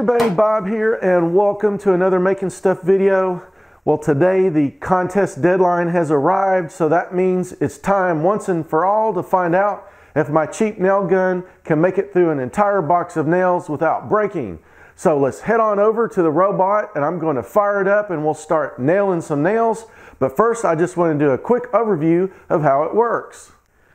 Hey everybody, Bob here and welcome to another Making Stuff video. Well today the contest deadline has arrived so that means it's time once and for all to find out if my cheap nail gun can make it through an entire box of nails without breaking. So let's head on over to the robot and I'm going to fire it up and we'll start nailing some nails. But first I just want to do a quick overview of how it works.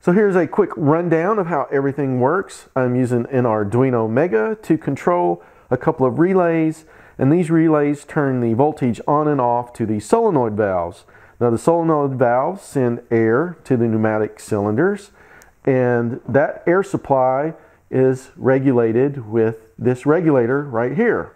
So here's a quick rundown of how everything works. I'm using an Arduino Mega to control a couple of relays, and these relays turn the voltage on and off to the solenoid valves. Now the solenoid valves send air to the pneumatic cylinders, and that air supply is regulated with this regulator right here.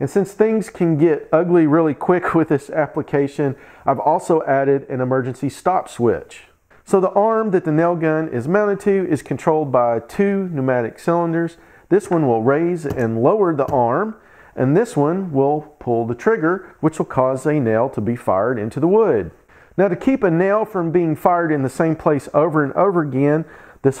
And since things can get ugly really quick with this application, I've also added an emergency stop switch. So the arm that the nail gun is mounted to is controlled by two pneumatic cylinders this one will raise and lower the arm, and this one will pull the trigger, which will cause a nail to be fired into the wood. Now to keep a nail from being fired in the same place over and over again, this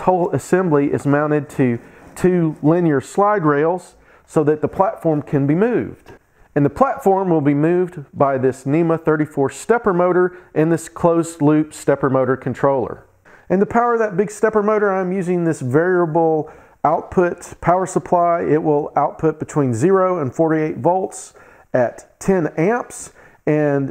whole assembly is mounted to two linear slide rails so that the platform can be moved. And the platform will be moved by this NEMA 34 stepper motor and this closed loop stepper motor controller. And to power that big stepper motor, I'm using this variable output power supply. It will output between 0 and 48 volts at 10 amps and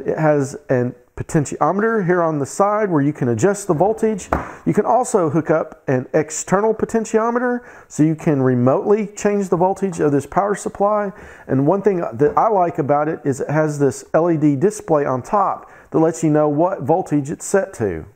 it has a potentiometer here on the side where you can adjust the voltage. You can also hook up an external potentiometer so you can remotely change the voltage of this power supply. And one thing that I like about it is it has this LED display on top that lets you know what voltage it's set to.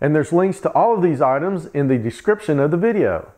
And there's links to all of these items in the description of the video.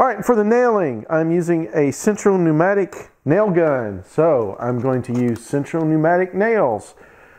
All right, for the nailing, I'm using a Central Pneumatic nail gun. So I'm going to use Central Pneumatic nails.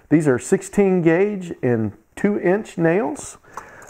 These are 16 gauge and 2 inch nails.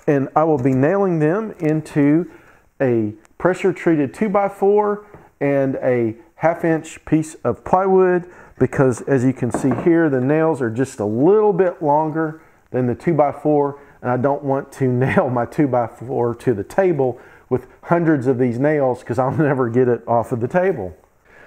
And I will be nailing them into a pressure treated 2x4 and a half inch piece of plywood because as you can see here, the nails are just a little bit longer than the 2x4 and I don't want to nail my 2x4 to the table with hundreds of these nails because I'll never get it off of the table.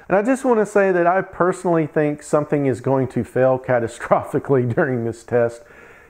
And I just want to say that I personally think something is going to fail catastrophically during this test.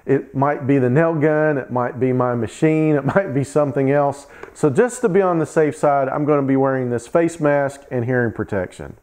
It might be the nail gun, it might be my machine, it might be something else. So just to be on the safe side, I'm going to be wearing this face mask and hearing protection.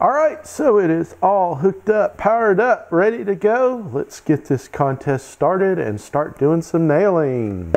All right, so it is all hooked up, powered up, ready to go. Let's get this contest started and start doing some nailing.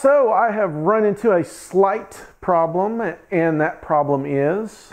So I have run into a slight problem, and that problem is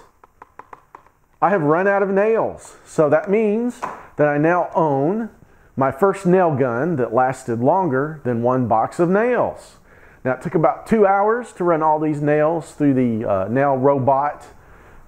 I have run out of nails. So that means that I now own my first nail gun that lasted longer than one box of nails. Now it took about two hours to run all these nails through the uh, nail robot,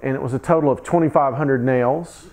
and it was a total of 2,500 nails.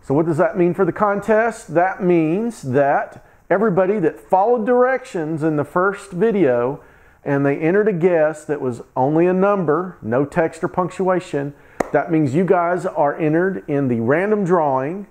So what does that mean for the contest? That means that everybody that followed directions in the first video and they entered a guess that was only a number, no text or punctuation, that means you guys are entered in the random drawing.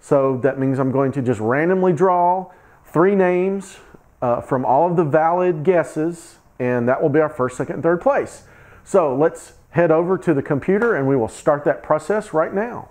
So that means I'm going to just randomly draw three names uh, from all of the valid guesses, and that will be our first, second, and third place. So let's head over to the computer and we will start that process right now.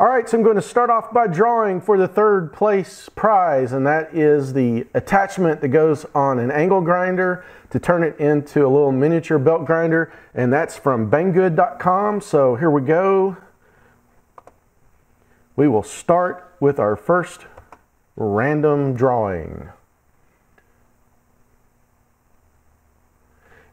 All right, so I'm going to start off by drawing for the third place prize, and that is the attachment that goes on an angle grinder to turn it into a little miniature belt grinder, and that's from banggood.com. So here we go. We will start with our first random drawing.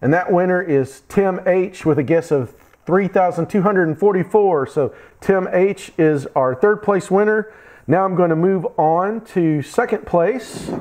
And that winner is Tim H with a guess of 3,244. So Tim H is our third place winner. Now I'm going to move on to second place,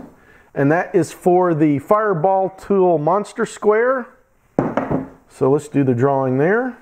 and that is for the Fireball Tool Monster Square. So let's do the drawing there.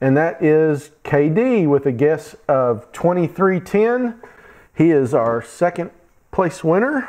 And that is KD with a guess of 2310. He is our second place winner.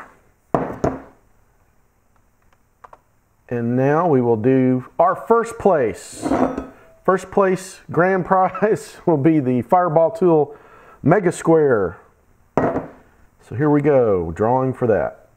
And now we will do our first place. First place grand prize will be the Fireball Tool Mega Square. So here we go, drawing for that.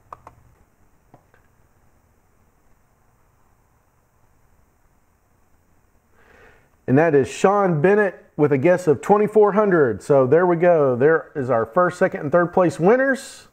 And that is Sean Bennett with a guess of 2,400. So there we go. There is our first, second, and third place winners.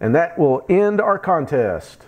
And that will end our contest.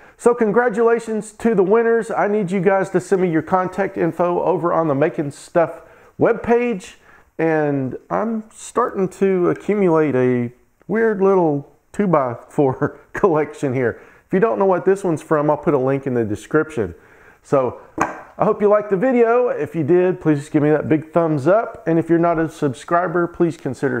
So congratulations to the winners. I need you guys to send me your contact info over on the Making Stuff webpage. And I'm starting to accumulate a weird little 2x4 collection here. If you don't know what this one's from, I'll put a link in the description. So I hope you liked the video. If you did, please give me that big thumbs up. And if you're not a subscriber, please consider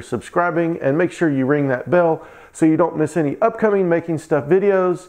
subscribing and make sure you ring that bell so you don't miss any upcoming Making Stuff videos